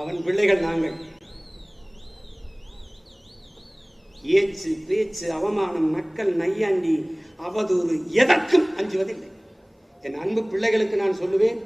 அவன் பிள்ளைகள் நாங்கள். ஏச்சு பேச்சு அவமானம் நக்கல் நையாண்டி அவதூறு எதற்கும் அஞ்சுவதில்லை. என் அன்பு பிள்ளைகளுக்கு நான் சொல்லுவேன்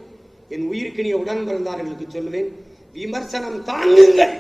என் உயிருக்கினிய உடன் பிறந்தார்களுக்கு சொல்லுவேன் விமர்சனம் தாங்குங்கள்.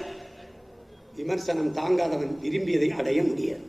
விமர்சனம் தாங்காதவன் விரும்பியதை அடைய முடியாது.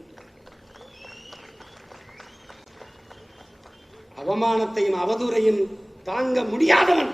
அவமானத்தையும் அவதூறையும் தாங்க முடியாதவன்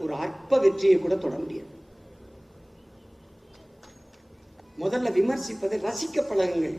ஒரு அற்ப வெற்றியை கூட தொட முடியாது. முதல்ல விமர்சிப்பதை ரசிக்க பழகுங்கள்.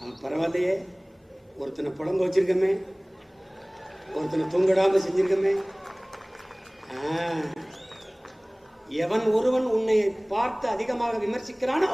அவன் பரவாயில்லையே. ஒருத்தனை புலம்ப வச்சிருக்கமே. ஒருத்தனை தூங்கிடாம செஞ்சிருக்கமே. எவன் ஒருவன் உன்னை பார்த்து அதிகமாக விமர்சிக்கிறானோ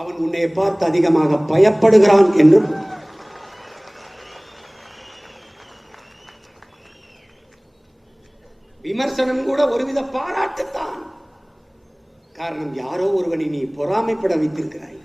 அவன் உன்னை பார்த்து அதிகமாக பயப்படுகிறான் என்று விமர்சனம் கூட ஒருவித பாராட்டுத்தான். காரணம் யாரோ ஒருவனை நீ பொறாமைப்பட வைத்திருக்கிறாய்.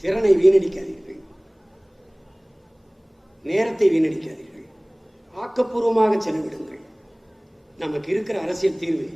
திறனை வீணடிக்காதீர்கள். நேரத்தை வீணடிக்காதீர்கள். ஆக்கப்பூர்வமாக செலவிடுங்கள். நமக்கு இருக்கிற அரசியல் தீர்வு